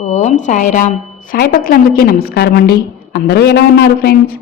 ఓం సాయిరామ్. సాయి భక్తులందరికీ నమస్కారం అండి. అందరూ ఎలా ఉన్నారు ఫ్రెండ్స్?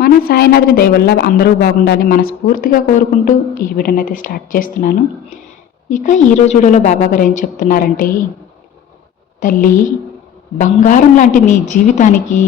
మన సాయినాథుని దయవల్ల అందరూ బాగుండాలని మనస్ఫూర్తిగా కోరుకుంటూ ఈ వీడియోని అయితే స్టార్ట్ చేస్తున్నాను. ఇక ఈరోజు వీడియోలో బాబా గారు ఏం చెప్తున్నారంటే తల్లి బంగారం లాంటి నీ జీవితానికి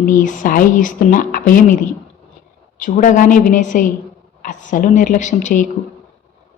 నీ సాయి ఇస్తున్న అభయం ఇది. చూడగానే వినేసే అస్సలు నిర్లక్ష్యం చేయకు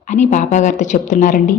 అని బాబాగారితో చెప్తున్నారండి.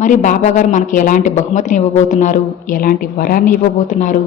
మరి బాబాగారు మనకి ఎలాంటి బహుమతిని ఇవ్వబోతున్నారు? ఎలాంటి వరాన్ని ఇవ్వబోతున్నారు?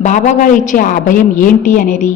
బాబాగారు ఇచ్చే ఆ అభయం ఏంటి అనేది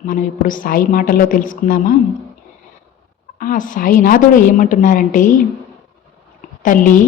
మనం ఇప్పుడు సాయి మాటల్లో తెలుసుకుందామా? ఆ సాయినాథుడు ఏమంటున్నారంటే తల్లి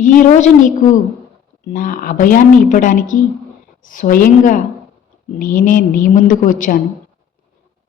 ఈరోజు నీకు నా అభయాన్ని ఇవ్వడానికి స్వయంగా నేనే నీ ముందుకు వచ్చాను.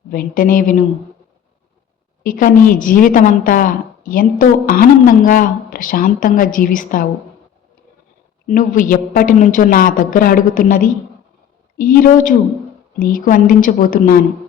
వెంటనే విను. ఇక నీ జీవితమంతా ఎంతో ఆనందంగా ప్రశాంతంగా జీవిస్తావు. నువ్వు ఎప్పటి నుంచో నా దగ్గర అడుగుతున్నది ఈరోజు నీకు అందించబోతున్నాను.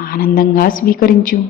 ఆనందంగా స్వీకరించు.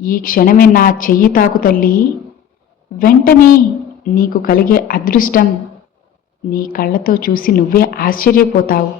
ఈ క్షణమే నా చెయ్యి తాకు తల్లి. వెంటనే నీకు కలిగే అదృష్టం నీ కళ్ళతో చూసి నువ్వే ఆశ్చర్యపోతావు.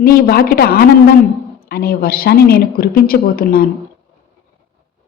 నీ వాకిట ఆనందం అనే వర్షాన్ని నేను కురిపించబోతున్నాను.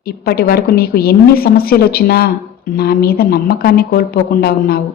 ఇప్పటి వరకు నీకు ఎన్ని సమస్యలు వచ్చినా నా మీద నమ్మకాన్ని కోల్పోకుండా ఉన్నావు.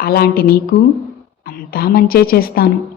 అలాంటి నీకు అంతా మంచే చేస్తాను.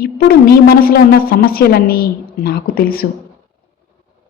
ఇప్పుడు నీ మనసులో ఉన్న సమస్యలన్నీ నాకు తెలుసు.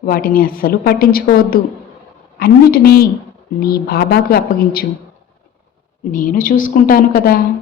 వాటిని అస్సలు పట్టించుకోవద్దు. అన్నిటినీ నీ బాబాకు అప్పగించు. నేను చూసుకుంటాను కదా.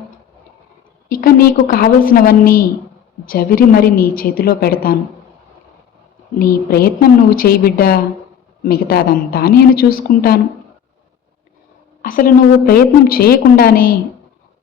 ఇక నీకు కావలసినవన్నీ జవిరి మరి నీ చేతిలో పెడతాను. నీ ప్రయత్నం నువ్వు చేయి బిడ్డా. మిగతాదంతా నేను చూసుకుంటాను. అసలు నువ్వు ప్రయత్నం చేయకుండానే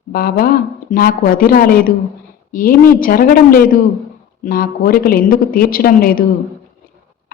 బాబా నాకు అది రాలేదు. ఏమీ జరగడం లేదు. నా కోరికలు ఎందుకు తీర్చడం లేదు?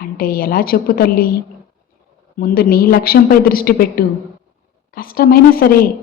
అంటే ఎలా చెప్పు తల్లి? ముందు నీ లక్ష్యంపై దృష్టి పెట్టు. కష్టమైనా సరే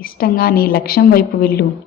ఇష్టంగా నీ లక్ష్యం వైపు వెళ్ళు.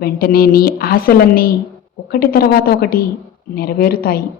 వెంటనే నీ ఆశలన్నీ ఒకటి తర్వాత ఒకటి నెరవేరుతాయి.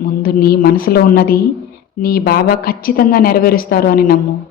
ముందు నీ మనసులో ఉన్నది నీ బాబా ఖచ్చితంగా నెరవేరుస్తారు అని నమ్ము.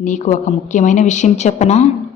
నీకు ఒక ముఖ్యమైన విషయం చెప్పనా?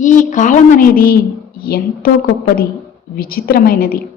ఈ కాలం అనేది ఎంతో గొప్పది విచిత్రమైనది.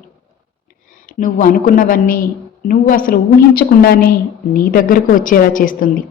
నువ్వు అనుకున్నవన్నీ నువ్వు అసలు ఊహించకుండానే నీ దగ్గరకు వచ్చేలా చేస్తుంది.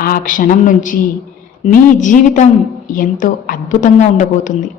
ఆ క్షణం నుంచి నీ జీవితం ఎంతో అద్భుతంగా ఉండబోతుంది.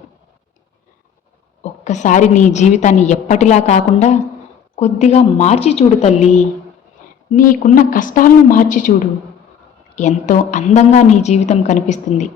ఒక్కసారి నీ జీవితాన్ని ఎప్పటిలా కాకుండా కొద్దిగా మార్చి చూడు తల్లి. నీకున్న కష్టాలను మార్చి చూడు. ఎంతో అందంగా నీ జీవితం కనిపిస్తుంది.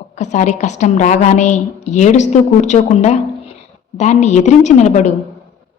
ఒక్కసారి కష్టం రాగానే ఏడుస్తూ కూర్చోకుండా దాన్ని ఎదిరించి నిలబడు.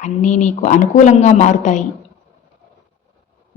అన్నీ నీకు అనుకూలంగా మారుతాయి.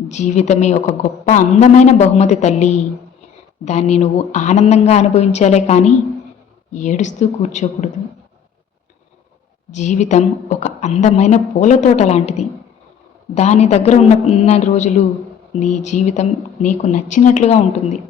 జీవితమే ఒక గొప్ప అందమైన బహుమతి తల్లి. దాన్ని నువ్వు ఆనందంగా అనుభవించాలే కానీ ఏడుస్తూ కూర్చోకూడదు. జీవితం ఒక అందమైన పూల తోట లాంటిది. దాని దగ్గర ఉన్న ఉన్న రోజులు నీ జీవితం నీకు నచ్చినట్లుగా ఉంటుంది.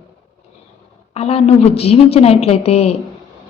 అలా నువ్వు జీవించినట్లయితే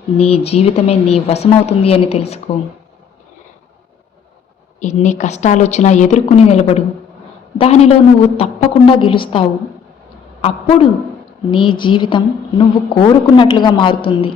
నీ జీవితమే నీ వశమవుతుంది అని తెలుసుకో. ఎన్ని కష్టాలు వచ్చినా ఎదుర్కొని నిలబడు. దానిలో నువ్వు తప్పకుండా గెలుస్తావు. అప్పుడు నీ జీవితం నువ్వు కోరుకున్నట్లుగా మారుతుంది.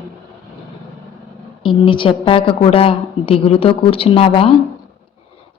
ఇన్ని చెప్పాక కూడా దిగులుతో కూర్చున్నావా?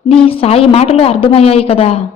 నీ సాయి మాటలు అర్థమయ్యాయి కదా.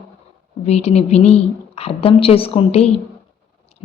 వీటిని విని అర్థం చేసుకుంటే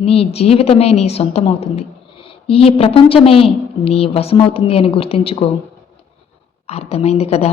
నీ జీవితమే నీ సొంతమవుతుంది. ఈ ప్రపంచమే నీ వశమవుతుంది అని గుర్తుంచుకో. అర్థమైంది కదా?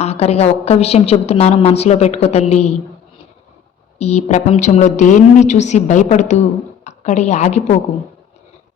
ఆఖరిగా ఒక్క విషయం చెబుతున్నాను మనసులో పెట్టుకో తల్లి. ఈ ప్రపంచంలో దేన్ని చూసి భయపడుతూ అక్కడే ఆగిపోకు.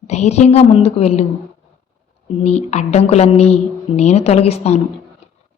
ధైర్యంగా ముందుకు వెళ్ళు. నీ అడ్డంకులన్నీ నేను తొలగిస్తాను.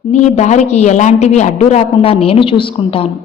నీ దారికి ఎలాంటివి అడ్డు రాకుండా నేను చూసుకుంటాను.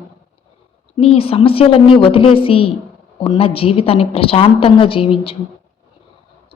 నీ సమస్యలన్నీ వదిలేసి ఉన్న జీవితాన్ని ప్రశాంతంగా జీవించు.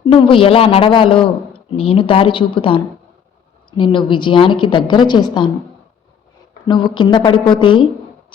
నువ్వు ఎలా నడవాలో నేను దారి చూపుతాను. నిన్ను విజయానికి దగ్గర చేస్తాను. నువ్వు కింద పడిపోతే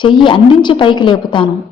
చెయ్యి అందించి పైకి లేపుతాను.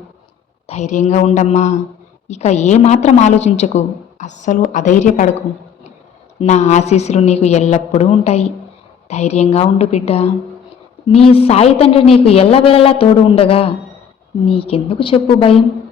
ధైర్యంగా ఉండమ్మా. ఇక ఏమాత్రం ఆలోచించకు. అస్సలు అధైర్యపడకు. నా ఆశీస్సులు నీకు ఎల్లప్పుడూ ఉంటాయి. ధైర్యంగా ఉండు బిడ్డ. నీ సాయి తండ్రి నీకు ఎల్లవేళలా తోడు ఉండగా నీకెందుకు చెప్పు భయం?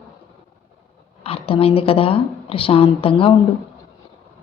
అర్థమైంది కదా ప్రశాంతంగా ఉండు.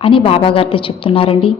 అని బాబాగారితో చెప్తున్నారండి.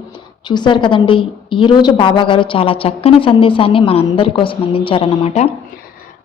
చూశారు కదండి ఈరోజు బాబాగారు చాలా చక్కని సందేశాన్ని మనందరి కోసం అందించారన్నమాట.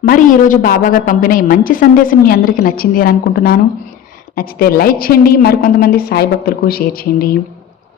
మరి ఈరోజు బాబాగారు పంపిన ఈ మంచి సందేశం మీ అందరికీ నచ్చింది అని అనుకుంటున్నాను. నచ్చితే లైక్ చేయండి మరికొంతమంది సాయి భక్తులకు షేర్ చేయండి.